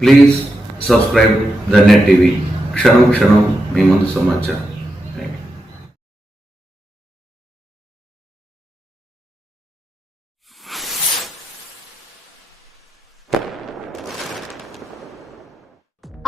Please subscribe the net TV క్షణం క్షణం మీ ముందు సమాచారం.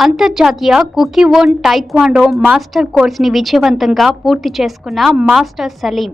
అంతర్జాతీయ టైక్వాండో మాస్టర్ కోర్స్ని విజయవంతంగా పూర్తి చేసుకున్న మాస్టర్ సలీం.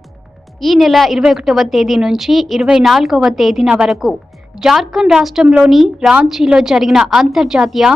ఈ నెల ఇరవై ఒకటవ తేదీ నుంచి ఇరవై నాలుగవ తేదీన వరకు జార్ఖండ్ రాష్ట్రంలోని రాంచీలో జరిగిన అంతర్జాతీయ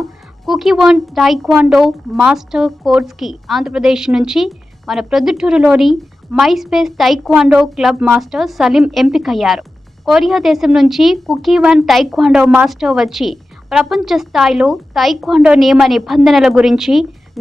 కుకివాన్ టైక్వాండో మాస్టర్ కోర్స్కి ఆంధ్రప్రదేశ్ నుంచి మన ప్రొద్దుటూరులోని మైస్పేస్ టైక్వాండో క్లబ్ మాస్టర్ సలీం ఎంపికయ్యారు. కొరియా దేశం నుంచి కుకీవాన్ టైక్వాండో మాస్టర్ వచ్చి ప్రపంచ స్థాయిలో టైక్వాండో నియమ నిబంధనల గురించి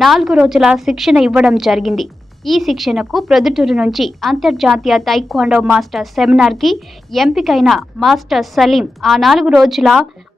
నాలుగు రోజుల శిక్షణ ఇవ్వడం జరిగింది. ఈ శిక్షణకు ప్రొద్దుటూరు నుంచి అంతర్జాతీయ తైక్వాండో మాస్టర్ సెమినార్కి ఎంపికైన మాస్టర్ సలీం ఆ నాలుగు రోజుల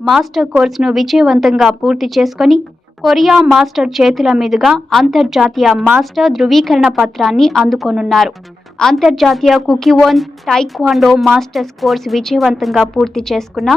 మాస్టర్ కోర్సును విజయవంతంగా పూర్తి చేసుకొని కొరియా మాస్టర్ చేతుల మీదుగా అంతర్జాతీయ మాస్టర్ ధృవీకరణ పత్రాన్ని అందుకొనున్నారు. అంతర్జాతీయ కుకివోన్ టైక్వాండో మాస్టర్స్ కోర్స్ విజయవంతంగా పూర్తి చేసుకున్న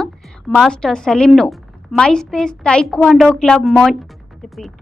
మాస్టర్ సలీంను మైస్పేస్ టైక్వాండో క్లబ్ మోన్ repeat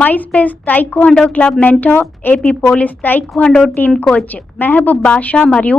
MySpace taekwondo club mentor AP police taekwondo team coach Mehboob Basha మరియు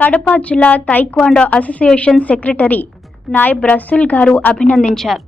కడప జిల్లా taekwondo association secretary Nayab Rasool గారు అభినందించారు.